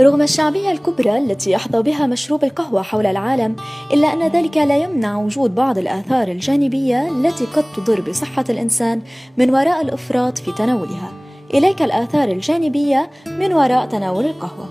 رغم الشعبية الكبرى التي يحظى بها مشروب القهوة حول العالم إلا أن ذلك لا يمنع وجود بعض الآثار الجانبية التي قد تضر بصحة الإنسان من وراء الإفراط في تناولها. إليك الآثار الجانبية من وراء تناول القهوة.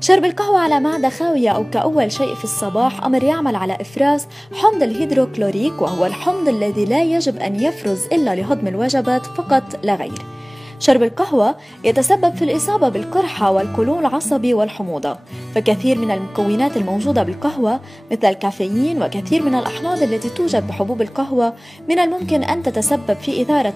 شرب القهوة على معدة خاوية أو كأول شيء في الصباح أمر يعمل على إفراز حمض الهيدروكلوريك وهو الحمض الذي لا يجب أن يفرز إلا لهضم الوجبات فقط لا غير. شرب القهوة يتسبب في الإصابة بالقرحة والقولون العصبي والحموضة. فكثير من المكونات الموجودة بالقهوة مثل الكافيين وكثير من الأحماض التي توجد بحبوب القهوة من الممكن أن تتسبب في إثارة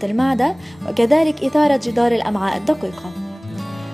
المعدة وكذلك إثارة جدار الأمعاء الدقيقة.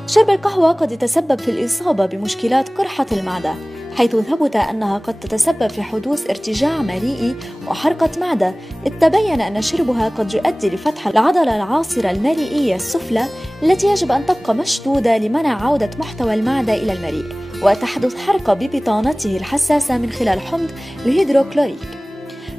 شرب القهوة قد يتسبب في الإصابة بمشكلات قرحة المعدة. حيث ثبت أنها قد تتسبب في حدوث ارتجاع مريئي وحرقة معدة إذ تبين أن شربها قد يؤدي لفتح العضلة العاصرة المريئية السفلى التي يجب أن تبقى مشدودة لمنع عودة محتوى المعدة إلى المريء وتحدث حرقة ببطانته الحساسة من خلال حمض الهيدروكلوريك.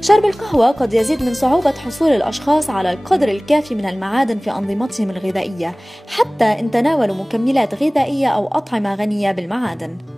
شرب القهوة قد يزيد من صعوبة حصول الأشخاص على القدر الكافي من المعادن في أنظمتهم الغذائية حتى إن تناولوا مكملات غذائية أو أطعمة غنية بالمعادن.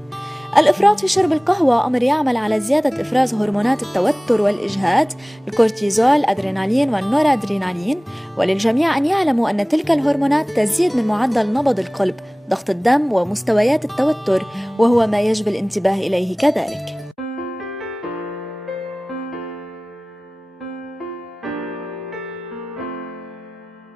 الإفراط في شرب القهوة أمر يعمل على زيادة إفراز هرمونات التوتر والإجهاد الكورتيزول، الأدرينالين والنورأدرينالين. وللجميع أن يعلموا أن تلك الهرمونات تزيد من معدل نبض القلب ضغط الدم ومستويات التوتر وهو ما يجب الانتباه إليه كذلك.